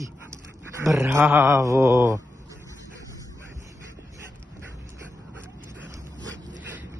Prendi. Bravo.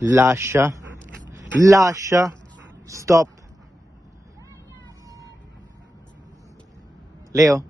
Lascia. Lascia. Stop. Leo.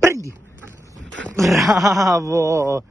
Prendi. Bravo.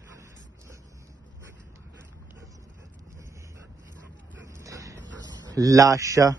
Lascia.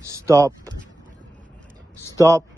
Stop. Stop.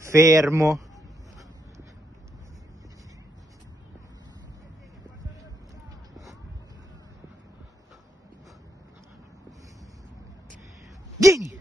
Fermo. Vieni.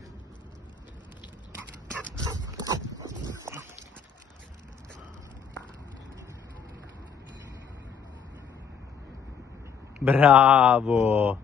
Bravo.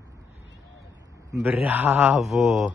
Bravo.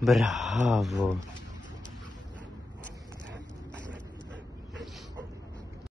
Bravo.